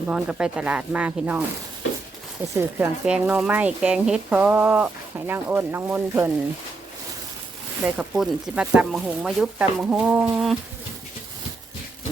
พี่มอนก็ไปตลาดมาพี่น้อง ไปซื้อเครื่องแกงหน่อไม้แกงเฮ็ดเพาะให้นางอ้นนางมนเพิ่นได้ขับปุ่นสิมาตำมะฮุงมายุบตำมะฮุง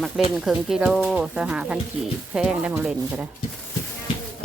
มักเล่นครึ่งกิโลสหพันกี่แพงได้มักเล่นก็ได้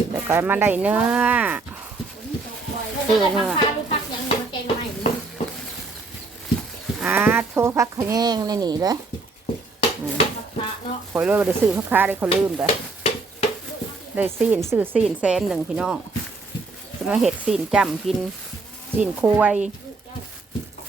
แต่ก็มาได้เนื้อซื้อเนื้อพาลูกพักยังอยู่มาแกงใหม่นี่อาโทรพักขะแยงในนี่เลยอืมพักพระเนาะคอยเลยว่าได้ซื้อพักค้าได้เขาลืมไป ได้ซีนซื้อซีนแสนหนึ่งพี่น้องจะมาเห็ดซีนจำกินซีนควย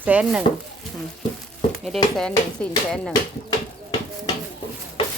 แสนหนึ่งไม่ได้แสนหนึ่งซีนแสนหนึ่ง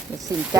เห็ดซีนจ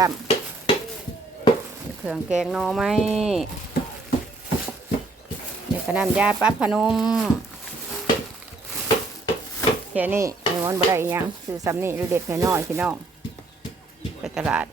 ำเครื่องแกงนอไหมเนี่ยกระนำยาปั๊บพนมแค่นี้ไอ้มอนบ่ได้อิหยังซื้อซ้ำนี่เด็กน้อยๆพี่น้องไปตลาด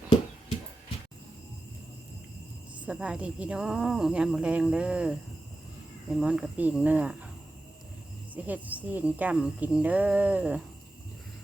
สบายดีพี่น้องยามมอแรงเด้อไอ้มอนกระปิ่งเนื้อสิเฮ็ดซีนจำกินเด้อ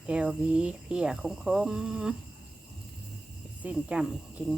แกวบีเพียคมคมๆซีนจำกิน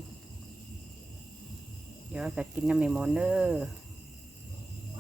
เดี๋ยวจะกินน้ำไอ้มอนเด้อ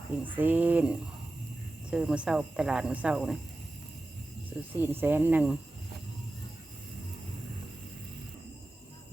ซีนซีนซื้อมือเศร้าตลาดมือเศร้านี่ยซื้อสี่แสนหนึ่ง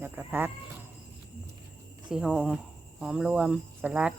แล้วก็พัก สีหงหอมรวม สลัด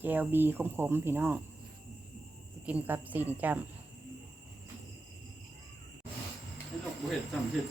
เจลบีขมๆพี่น้องจะกินกับสินจำ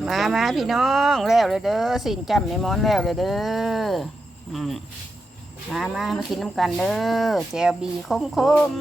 มามาพี่น้องแล้วเลยเด้อสินจำในมอนแล้วเลยเด้ออืมมามามากินน้ำกันเด้อแจวบีคม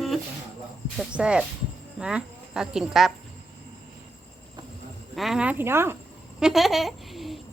ๆแซ่บๆมาถ้ากินกับมามาพี่น้อง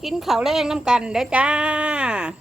กินข้าวแรงน้ำกันเด้อจ้าแ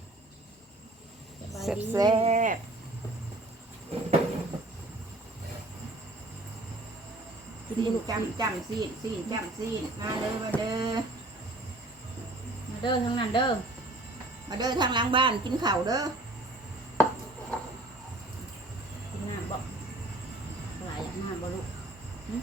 ซ่บแซ่บซีนจำจำซีนซีนจำซีนมาเด้อมาเด้อมาเด้อทั้งนั้นเด้อมาเด้อทางหลังบ้านกินข้าวเด้อกินน้ำบ่หลายอย่างน้ำบ่ลูกหึ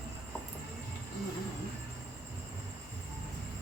อืมอาหาร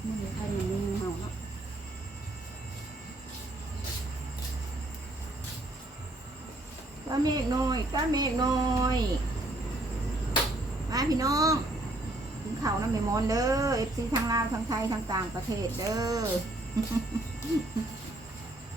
มันอ ฆน้อยก้าเมฆน้อย มาพี่น้องกินข้าวน้ำไม่มอนเด้อเอฟซีทางลาวทางไทยทางต่างประเทศเด้อ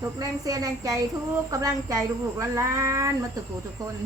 ทุกแรงเสียแรงใจทุกกำลังใจลูกๆหล้านๆมาตุกูทุกคน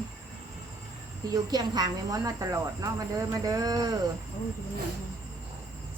ที่อยู่เคียงทางแม่มอนมาตลอดเนาะมาเด้อมาเด้อ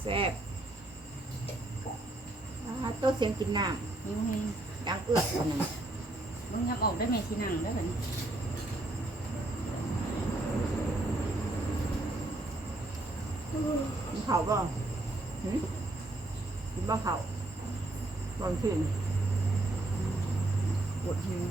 แซ่บโต๊ะเสียงกินน้ำยิ้มให้ดังเอือกคนนึงมึงยับออกได้ไหมที่นั่งได้แบบนี้ กินเผาวบ่หึกินบ่เผาวบางทีปวดหิว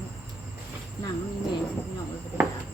นั่งมีแม่พี่น้องเลยก็ได้อาบ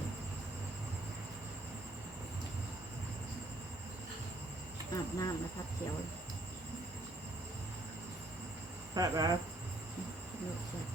อาบน้ำนะครับเจียวแซ่บแล้วลูกเสียบ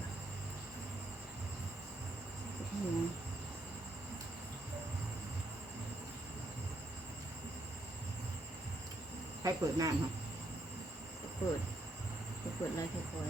หิว ใค รเปิดน้ำครับเปิดเปิดอะไรค่อย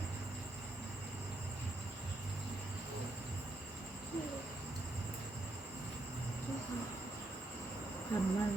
ทำมัน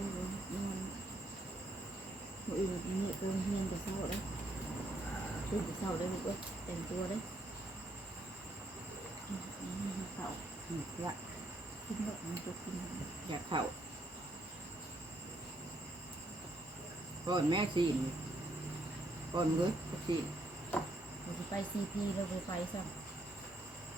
มันมืออื่นนี่ตัวเฮียนจะเศร้าเลยตื่นจะเศร้าเลยนี่ก็แต่งตัวเลยเศร้าอยากกินแบบมันก็กินอยากเข่า ก่อนแม่ซีนก่อนมือก็ซีนเราจะไปซีพีเราไปไปซะ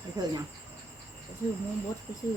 ไปเถอะยังไปซื้อหมูบดไปซื้อ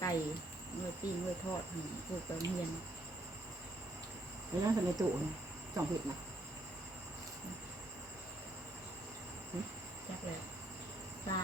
ไก่เนื้อปิ้งเนื้อทอดให้พวกไปเฮียนไปนั่งในตู้นี่จ่องผิดนะจักเลยปลา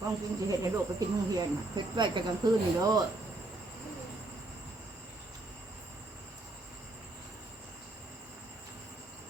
กล้องกินจะเห็นในโลกไปกินโรงเรียนเฮ็ดไว้กันกลางคืนนี่โลด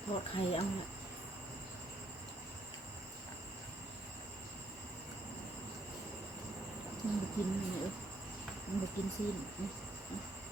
ทอดไข่เอาเนี่ยมันไปกินนี่เอ้ยมันไปกินซีนนี่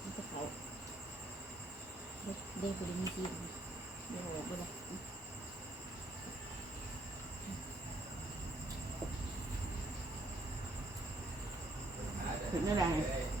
มันจะเขาเด็กด้พอดีมีซีนเดี๋ยวออกไปเลย ถึง ได้ไร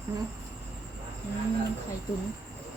หืมอืมไข่ตุ๋น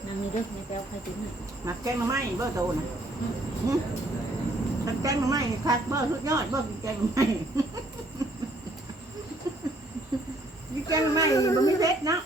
นางนี่เด้อในแปลวไข่ตุ๋นน่ะหมักแกงหน่อไม้เบอร์โตนะหืมถ้าแกงหน่อไม้นี่คักเบอร์สุดยอดเบอร์แกงหน่อไม้นี่แกงหน่อไม้นี่มันไม่เผ็ดนะ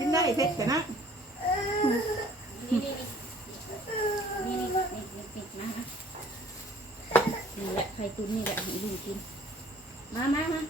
กินได้เผ็ดแต่นะ นี่นี่นี่นี่นี่นี่นี่มาฮะนี่แหละไข่ตุ๋นนี่แหละให้ลูกกิน มามามา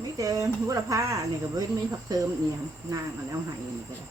ไม่เจอวัวละผ้า เนี่ยกับเว้นมีผักเสริมเนี่ยนางเอาแล้วหายนี่ก็ได้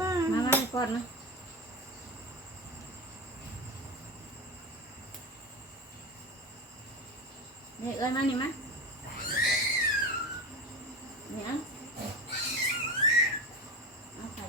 บ้ามามาก่อนนะนี่เอ้ยมานี่มานี่เอาเอาไข่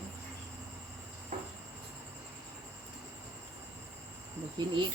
มากินอีก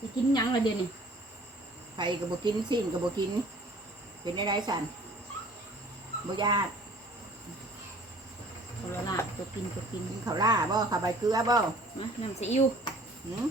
จะกินหยังละเดี๋ยวนี้ไข่กับบกินสิ้นกับบกิน เป็นได้ไรสันบญาติเอาละล่ะตัวกินตัวกินกินข้าวล่าบ่ข้าวใบเกลือบ่มาน้ำซีอิ๊วหืม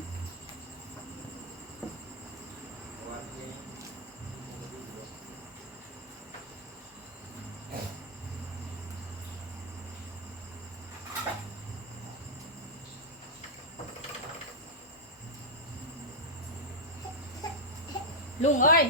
ลุงเอ้ย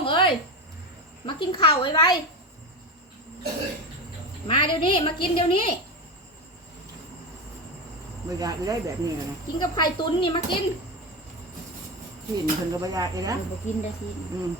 งเอ้ย มากินข้าวไว้ไวๆมาเดี๋ยวนี้ มากินเดี๋ยวนี้บญาติได้แบบนี้นะกินกับไข่ตุ๋นนี่มากินสิ้นเพิ่นกับบญาติเลยนะบ่กินได้สิอืม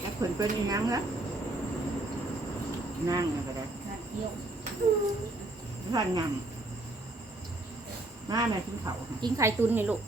แล้เพิ่นเป็นอีหยังละนั่งน่ะก็ได้ขาดเที่ยวท่านยำมาแม่กินข้าวกินไข่ตุ๋นนี่ลูก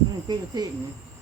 อืมกินสิ้น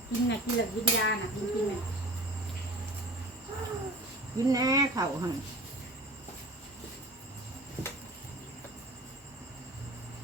กินนะกินหลักวิญญาณนะกินกินนะ กินแน่ข้าวหั่น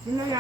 กินอะไร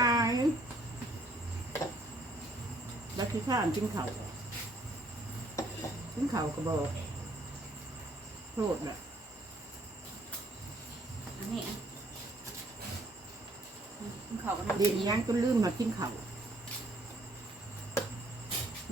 แล้วขี้ข้ามกินข้าวกินข้าวก็บอกโทษแหละอันนี้อะกินข้าวกันเดี๋ยวนี้ยังจนลืมมากินข้าว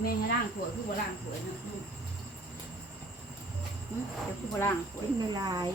แม่ให้ล้างถ้วยคือบ่ล้างถ้วยนะอืมอืม เดี๋ยวคือบ่ล้างถ้วยกินหลายๆ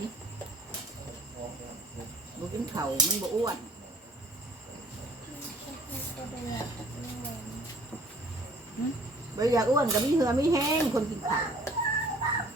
บ่กินข้าวมันบ่อ้วนบ่อยากอ้วนก็มีเหือมีแห้งคนกินข้าว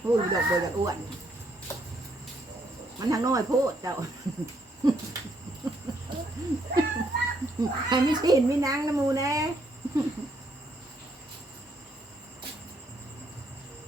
พูดดอกบ่อยากอ้วน มันทางน้อยโพดเจ้าให้ไม่ชินไม่นังนะหมูแน่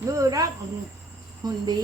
ดูรัก หุ่นดี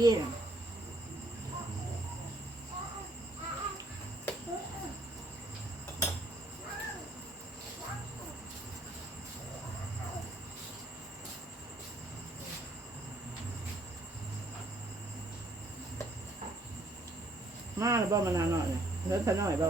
มาแล้วบ่มานานหน่อยเลิกซะหน่อยบ่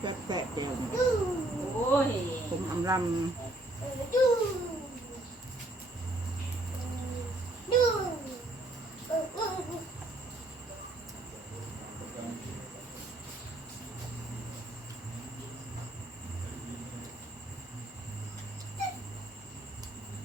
แจ๊ะแจ๊ะเจียว โอ้ย ผมอำลำ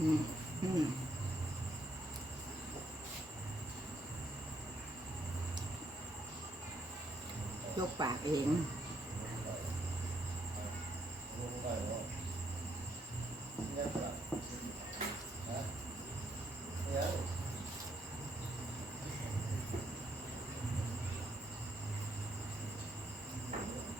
อืมอืมยกปากเอง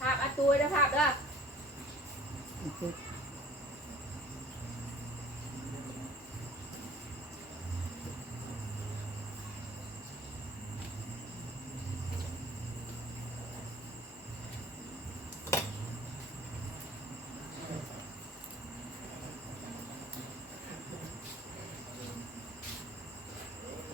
ภาพอา ตุยนะพัพเด้อ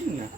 ม เนี่ย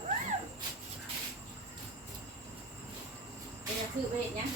เดี๋ยวจะ ซื้อไปเห็นยัง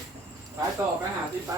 ไปต่อไปหาที่ไป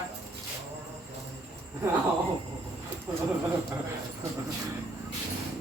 เอา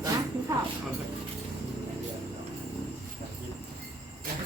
นะกินข้าว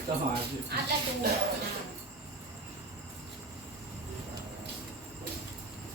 ต่อหาที่อัดแล้วตู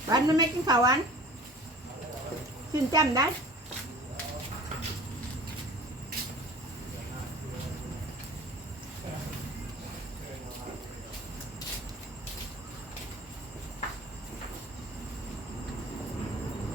วันมันไม่กินข้าววันชื่นจำได้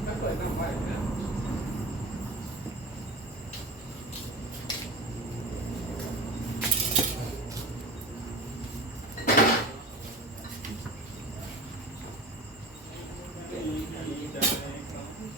ไม่เคยนั่งไหวนะ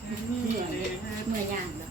เหนื่อยเหนื่อยย่างเลย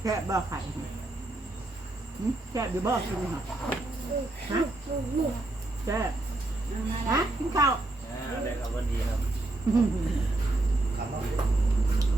แค่บ่ไข่หึแค่อยู่บ่กินเหรอฮะแค่เอามาฮะละกินข้าวอ่าได้ครับวันดีครับ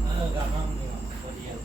เออกับน้องนี่ครับวันดีครับ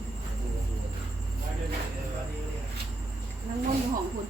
นั่งงมอยู่ห้องคุณ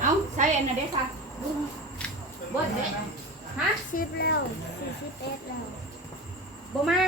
เอาใช้อันนั้นได้ค่ะเบิดเด้ ฮะชิปแล้วชิบเอสแล้วบมา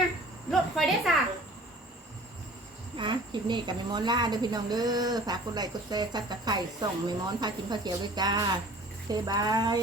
รถไฟได้ค่ะอะคลิปนี้กับแม่มอนล่าเด้อพี่น้องเด้อฝากกดไลค์กดแชร์ซักตะไคร่ส่งแม่มอนพากินข้าวเจียวด้วยจ้าเซบาย